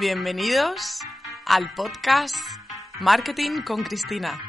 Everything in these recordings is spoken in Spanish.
Bienvenidos al podcast Marketing con Cristina.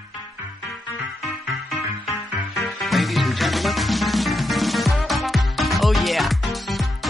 Oh yeah.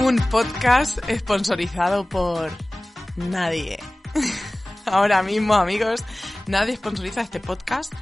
Un podcast sponsorizado por nadie. Ahora mismo, amigos, nadie sponsoriza este podcast,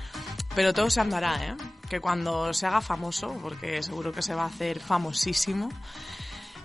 pero todo se andará, ¿eh? Que cuando se haga famoso, porque seguro que se va a hacer famosísimo,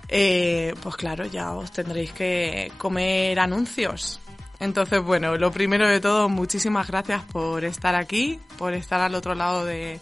eh, pues claro, ya os tendréis que comer anuncios. Entonces, bueno, lo primero de todo, muchísimas gracias por estar aquí, por estar al otro lado de,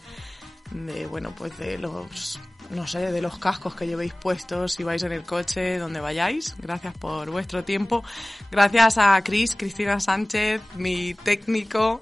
de bueno, pues de los, no sé, de los cascos que llevéis puestos si vais en el coche, donde vayáis. Gracias por vuestro tiempo. Gracias a Cris, Cristina Sánchez, mi técnico.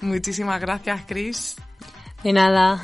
Muchísimas gracias, Cris. De nada.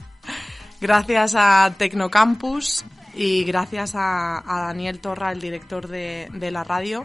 gracias a Tecnocampus, y gracias a, Daniel Torra, el director de, la radio,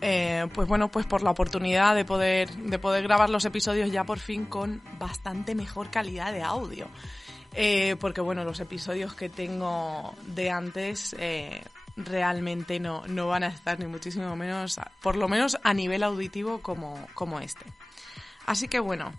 eh, pues bueno, pues por la oportunidad de poder, de poder grabar los episodios ya por fin con bastante mejor calidad de audio. Eh, porque bueno, los episodios que tengo de antes eh, realmente no, no van a estar ni muchísimo menos, por lo menos a nivel auditivo como, como este. Así que bueno,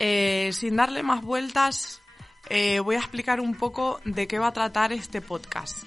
sin darle más vueltas, eh, voy a explicar un poco de qué va a tratar este podcast.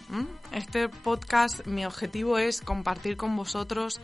Este podcast, mi objetivo es compartir con vosotros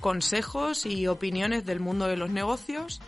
consejos y opiniones del mundo de los negocios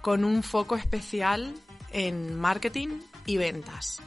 con un foco especial en marketing y ventas.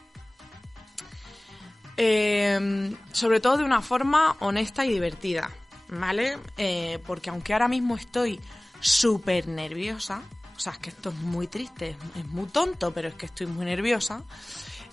Em, sobre todo de una forma honesta y divertida, ¿vale? Eh, porque aunque ahora mismo estoy súper nerviosa, o sea, es que esto es muy triste, es muy tonto, pero es que estoy muy nerviosa,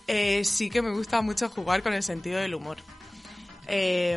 eh, sí que me gusta mucho jugar con el sentido del humor. Eh,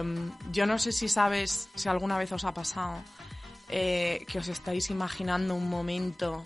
yo no sé si sabes, si alguna vez os ha pasado, eh, que os estáis imaginando un momento,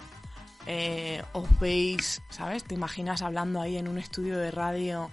os veis, ¿sabes? Te imaginas hablando ahí en un estudio de radio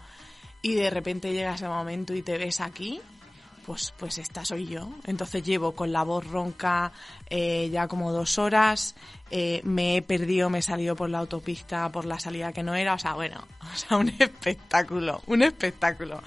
y de repente llega ese momento y te ves aquí pues, pues esta soy yo. Entonces llevo con la voz ronca eh, ya como dos horas, eh, me he perdido, me he salido por la autopista por la salida que no era, o sea, bueno, o sea, un espectáculo, un espectáculo.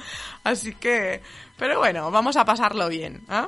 Así que, pero bueno, vamos a pasarlo bien, ¿eh?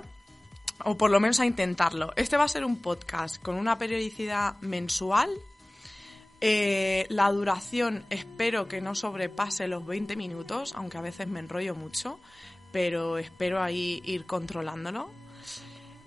O por lo menos a intentarlo. Este va a ser un podcast con una periodicidad mensual. Eh, la duración espero que no sobrepase los 20 minutos, aunque a veces me enrollo mucho pero espero ahí ir controlándolo.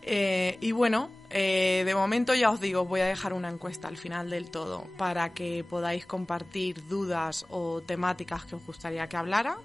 Eh, y bueno, eh, de momento ya os digo, voy a dejar una encuesta al final del todo para que podáis compartir dudas o temáticas que os gustaría que hablara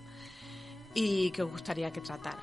y que os gustaría que tratara.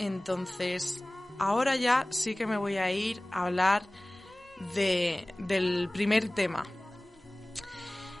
Entonces, ahora ya sí que me voy a ir a hablar del primer tema.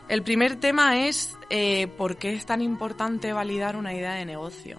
El primer tema es eh, por qué es tan importante validar una idea de negocio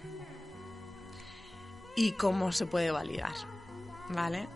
y cómo se puede validar, ¿vale?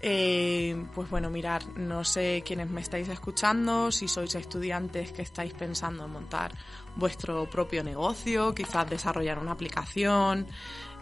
Eh, pues bueno, mirar, no sé quiénes me estáis escuchando, si sois estudiantes que estáis pensando en montar vuestro propio negocio, quizás desarrollar una aplicación,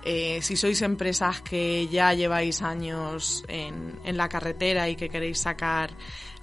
eh, si sois empresas que ya lleváis años en, la carretera y que queréis sacar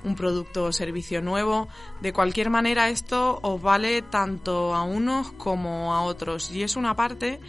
un producto o servicio nuevo, de cualquier manera esto os vale tanto a unos como a otros y es una parte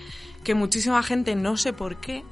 que muchísima gente, no sé por qué,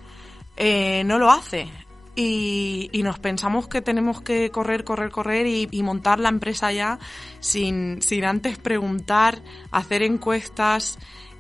eh, no lo hace. Y, nos pensamos que tenemos que correr, correr, correr y, montar la empresa ya sin, sin antes preguntar, hacer encuestas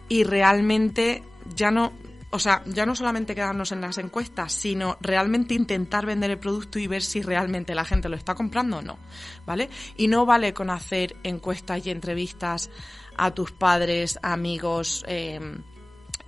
y realmente ya no, o sea, ya no solamente quedarnos en las encuestas, sino realmente intentar vender el producto y ver si realmente la gente lo está comprando o no, ¿vale? Y no vale con hacer encuestas y entrevistas a tus padres, amigos, eh,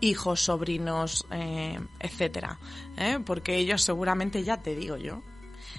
hijos, sobrinos, eh, etcétera, ¿eh? porque ellos seguramente ya te digo yo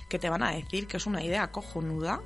que te van a decir que es una idea cojonuda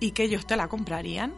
y que ellos te la comprarían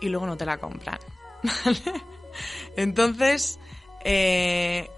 y luego no te la compran. Entonces, eh,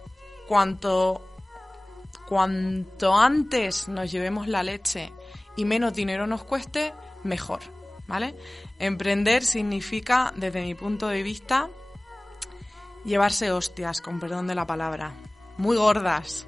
cuanto, cuanto antes nos llevemos la leche y menos dinero nos cueste, mejor. ¿Vale? Emprender significa, desde mi punto de vista, llevarse hostias, con perdón de la palabra, muy gordas.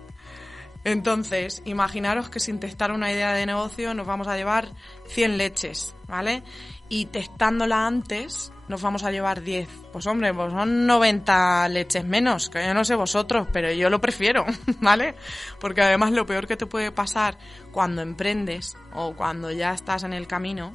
Entonces, imaginaros que sin testar una idea de negocio nos vamos a llevar 100 leches, ¿vale? Y testándola antes, nos vamos a llevar 10. Pues hombre, pues son 90 leches menos, que yo no sé vosotros, pero yo lo prefiero, ¿vale? Porque además lo peor que te puede pasar cuando emprendes o cuando ya estás en el camino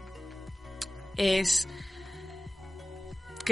es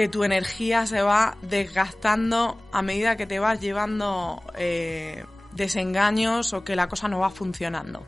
que tu energía se va desgastando a medida que te vas llevando eh, desengaños o que la cosa no va funcionando.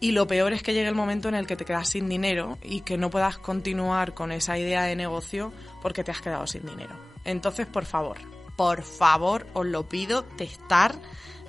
Y lo peor es que llegue el momento en el que te quedas sin dinero y que no puedas continuar con esa idea de negocio porque te has quedado sin dinero. Entonces, por favor, por favor, os lo pido, testar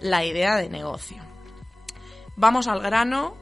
la idea de negocio. Vamos al grano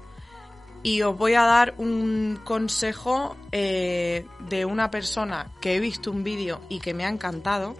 y os voy a dar un consejo eh, de una persona que he visto un vídeo y que me ha encantado.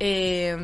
Eh,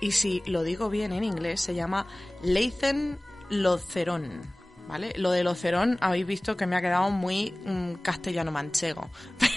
y si lo digo bien en inglés, se llama Leithen Loceron ¿vale? Lo del Ocerón habéis visto que me ha quedado muy mm, castellano-manchego.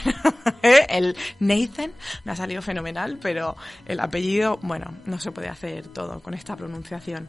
¿eh? el Nathan me ha salido fenomenal, pero el apellido, bueno, no se puede hacer todo con esta pronunciación.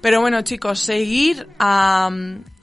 Pero bueno, chicos, seguir a,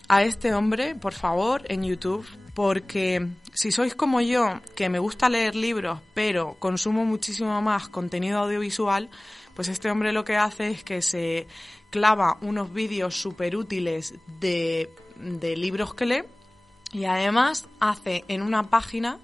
a este hombre, por favor, en YouTube, porque si sois como yo, que me gusta leer libros, pero consumo muchísimo más contenido audiovisual, pues este hombre lo que hace es que se clava unos vídeos súper útiles de, libros que lee y además hace en una página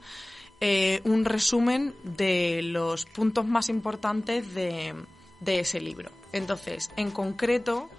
eh, un resumen de los puntos más importantes de, ese libro. Entonces, en concreto,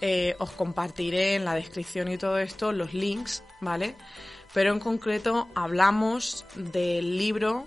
eh, os compartiré en la descripción y todo esto los links, ¿vale? Pero en concreto hablamos del libro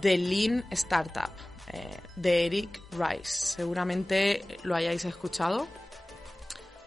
de Lean Startup, eh, de Eric Rice. Seguramente lo hayáis escuchado.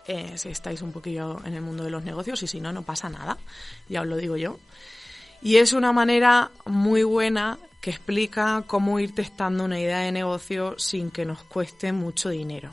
Eh, si estáis un poquillo en el mundo de los negocios y si no, no pasa nada, ya os lo digo yo. Y es una manera muy buena que explica cómo ir testando una idea de negocio sin que nos cueste mucho dinero.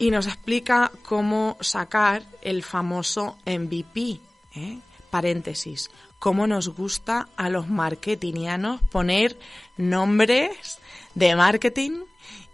Y nos explica cómo sacar el famoso MVP, ¿eh? paréntesis, cómo nos gusta a los marketingianos poner nombres de marketing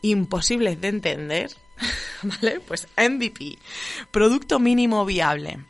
imposibles de entender, ¿vale? Pues MVP, producto mínimo viable,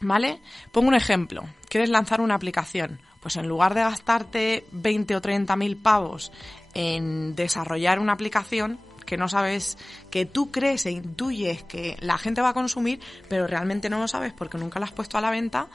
¿vale? Pongo un ejemplo, quieres lanzar una aplicación, pues en lugar de gastarte 20 o 30 mil pavos en desarrollar una aplicación, que no sabes, que tú crees e intuyes que la gente va a consumir, pero realmente no lo sabes porque nunca la has puesto a la venta,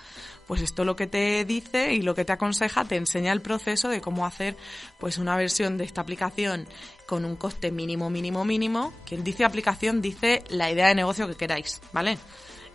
pues esto lo que te dice y lo que te aconseja te enseña el proceso de cómo hacer pues una versión de esta aplicación con un coste mínimo, mínimo, mínimo. Quien dice aplicación dice la idea de negocio que queráis, ¿vale?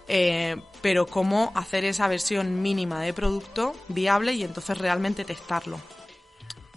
Eh, pero cómo hacer esa versión mínima de producto viable y entonces realmente testarlo.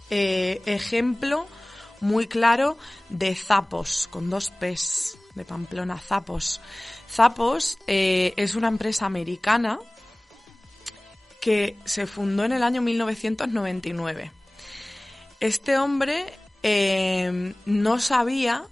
Eh, ejemplo muy claro de Zapos, con dos P's, de Pamplona, Zapos. Zapos eh, es una empresa americana que se fundó en el año 1999. Este hombre eh, no sabía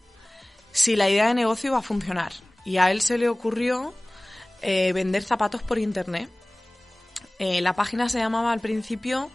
si la idea de negocio iba a funcionar y a él se le ocurrió eh, vender zapatos por internet. La página se llamaba al principio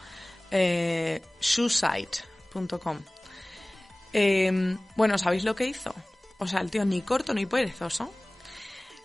shoesite.com. bueno, ¿sabéis lo que hizo? O sea, el tío ni corto ni perezoso.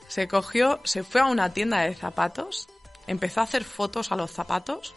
Se cogió, se fue a una tienda de zapatos empezó a hacer fotos a los zapatos,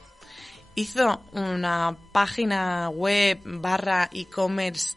hizo una página web barra e-commerce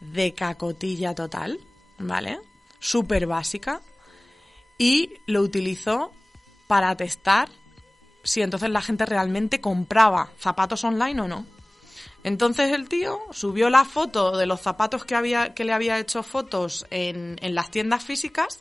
de cacotilla total, ¿vale? Súper básica. Y lo utilizó para testar si entonces la gente realmente compraba zapatos online o no. Entonces el tío subió la foto de los zapatos que, había, que le había hecho fotos en, en las tiendas físicas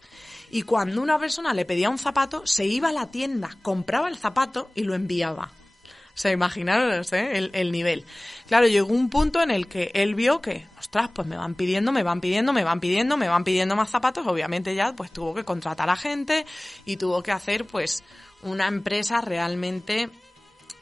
y cuando una persona le pedía un zapato, se iba a la tienda, compraba el zapato y lo enviaba. O sea, ¿eh? el, nivel. Claro, llegó un punto en el que él vio que, ostras, pues me van pidiendo, me van pidiendo, me van pidiendo, me van pidiendo más zapatos. Obviamente ya pues tuvo que contratar a gente y tuvo que hacer pues una empresa realmente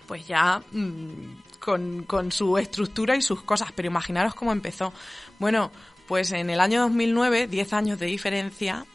pues ya mm, con, con su estructura y sus cosas. Pero imaginaros cómo empezó. Bueno, pues en el año 2009, 10 años de diferencia,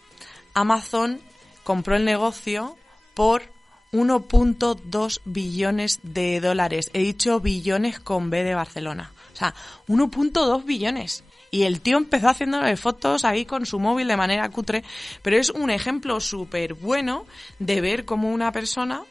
Amazon compró el negocio por 1.2 billones de dólares. He dicho billones con B de Barcelona. O sea, 1.2 billones. Y el tío empezó haciéndole fotos ahí con su móvil de manera cutre, pero es un ejemplo súper bueno de ver cómo una persona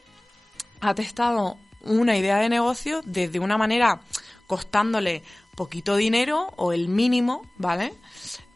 ha testado una idea de negocio desde una manera costándole poquito dinero o el mínimo, ¿vale?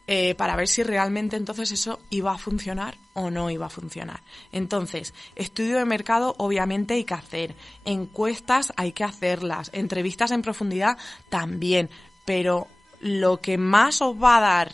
Eh, para ver si realmente entonces eso iba a funcionar o no iba a funcionar. Entonces, estudio de mercado obviamente hay que hacer, encuestas hay que hacerlas, entrevistas en profundidad también, pero lo que más os va a dar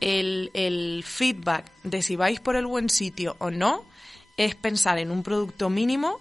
el, el feedback de si vais por el buen sitio o no es pensar en un producto mínimo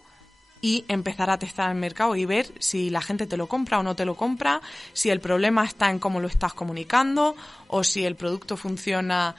y empezar a testar el mercado y ver si la gente te lo compra o no te lo compra, si el problema está en cómo lo estás comunicando o si el producto funciona,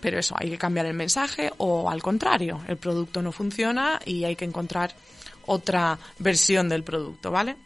pero eso, hay que cambiar el mensaje o al contrario, el producto no funciona y hay que encontrar otra versión del producto, ¿vale?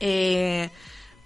Eh,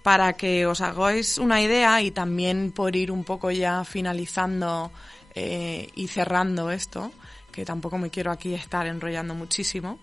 para que os hagáis una idea y también por ir un poco ya finalizando eh, y cerrando esto, que tampoco me quiero aquí estar enrollando muchísimo,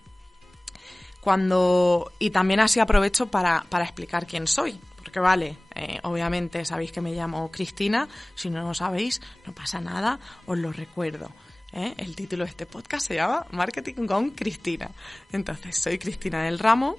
cuando y también así aprovecho para, para explicar quién soy porque vale eh, obviamente sabéis que me llamo Cristina si no lo sabéis no pasa nada os lo recuerdo ¿eh? el título de este podcast se llama Marketing con Cristina entonces soy Cristina del Ramo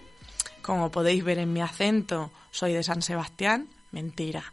como podéis ver en mi acento soy de San Sebastián mentira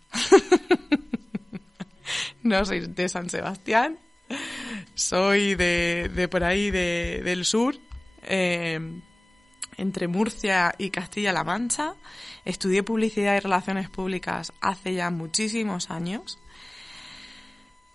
no soy de San Sebastián soy de, de por ahí de, del sur eh, entre Murcia y Castilla-La Mancha. Estudié publicidad y relaciones públicas hace ya muchísimos años.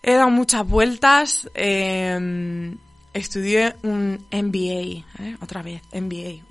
He dado muchas vueltas. Em, estudié un MBA, ¿eh? otra vez, MBA.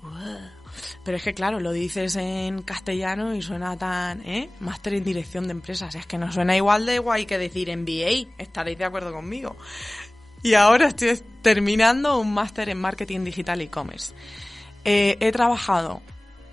Pero es que claro, lo dices en castellano y suena tan, ¿eh? Máster en dirección de empresas. Es que no suena igual de guay que decir MBA. Estaréis de acuerdo conmigo. Y ahora estoy terminando un máster en marketing digital e commerce. Eh, he trabajado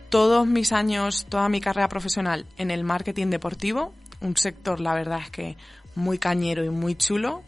todos mis años, toda mi carrera profesional en el marketing deportivo, un sector, la verdad es que muy cañero y muy chulo.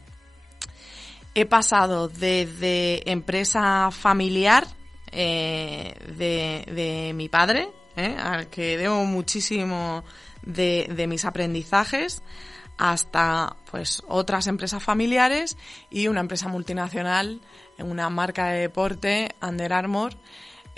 He pasado desde empresa familiar eh, de, mi padre, eh, al que debo muchísimo de, de, mis aprendizajes, hasta pues otras empresas familiares y una empresa multinacional, una marca de deporte, Under Armour,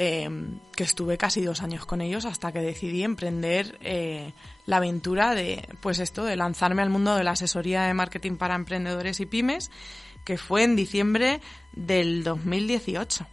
Em, que estuve casi dos años con ellos hasta que decidí emprender eh, la aventura de, pues esto, de lanzarme al mundo de la asesoría de marketing para emprendedores y pymes, que fue en diciembre del 2018.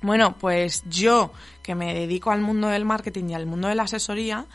Bueno, pues yo, que me dedico al mundo del marketing y al mundo de la asesoría,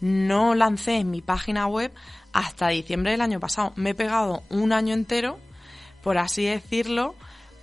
no lancé mi página web hasta diciembre del año pasado. Me he pegado un año entero, por así decirlo,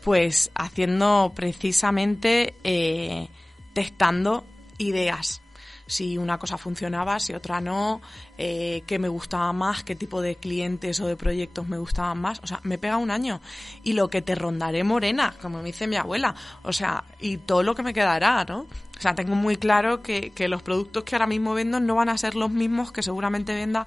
pues haciendo precisamente, eh, testando ideas. Si una cosa funcionaba, si otra no, eh, qué me gustaba más, qué tipo de clientes o de proyectos me gustaban más. O sea, me pega un año. Y lo que te rondaré morena, como me dice mi abuela. O sea, y todo lo que me quedará, ¿no? O sea, tengo muy claro que, que los productos que ahora mismo vendo no van a ser los mismos que seguramente venda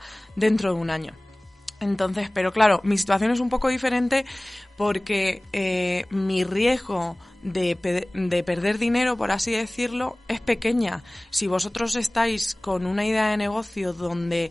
dentro de un año. Entonces, pero claro, mi situación es un poco diferente porque eh, mi riesgo de, de, perder dinero, por así decirlo, es pequeña. Si vosotros estáis con una idea de negocio donde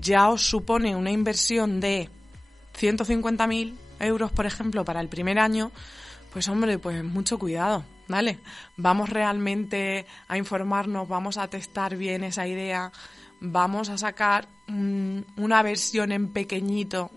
ya os supone una inversión de 150.000 euros, por ejemplo, para el primer año, pues hombre, pues mucho cuidado, ¿vale? Vamos realmente a informarnos, vamos a testar bien esa idea vamos a sacar una versión en pequeñito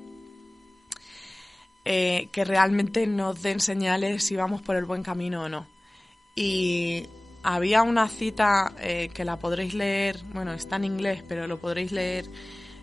eh, que realmente nos den señales si vamos por el buen camino o no. Y había una cita eh, que la podréis leer, bueno, está en inglés, pero lo podréis leer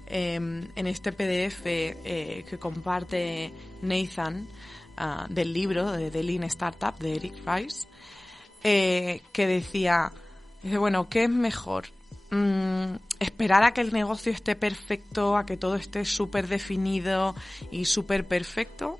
em, en este PDF eh, que comparte Nathan ah, del libro de The Lean Startup de Eric Rice, que decía, dice, bueno, ¿qué es mejor? Mm, esperar a que el negocio esté perfecto, a que todo esté súper definido y súper perfecto,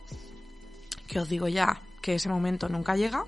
que os digo ya que ese momento nunca llega,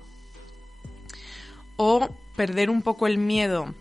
o perder un poco el miedo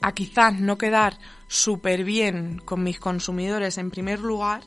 a quizás no quedar súper bien con mis consumidores en primer lugar,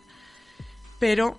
pero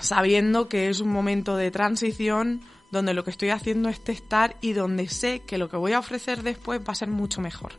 sabiendo que es un momento de transición donde lo que estoy haciendo es testar y donde sé que lo que voy a ofrecer después va a ser mucho mejor.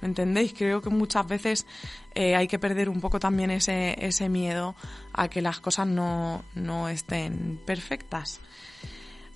¿Me entendéis? Creo que muchas veces eh, hay que perder un poco también ese, ese miedo a que las cosas no, no estén perfectas.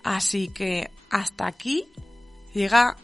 Así que hasta aquí llega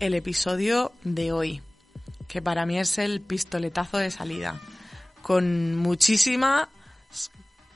el episodio de hoy. que para mí es el pistoletazo de salida, con muchísima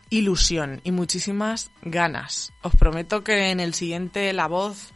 ilusión y muchísimas ganas. Os prometo que en el siguiente la voz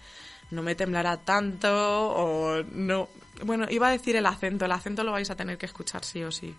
no me temblará tanto o no... Bueno, iba a decir el acento, el acento lo vais a tener que escuchar sí o sí.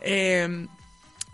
Eh,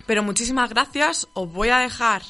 pero muchísimas gracias, os voy a dejar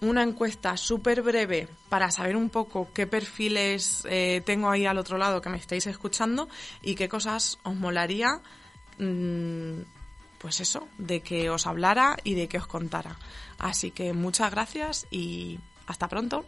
una encuesta súper breve para saber un poco qué perfiles eh, tengo ahí al otro lado que me estáis escuchando y qué cosas os molaría, mm, pues eso, de que os hablara y de que os contara. Así que muchas gracias y hasta pronto.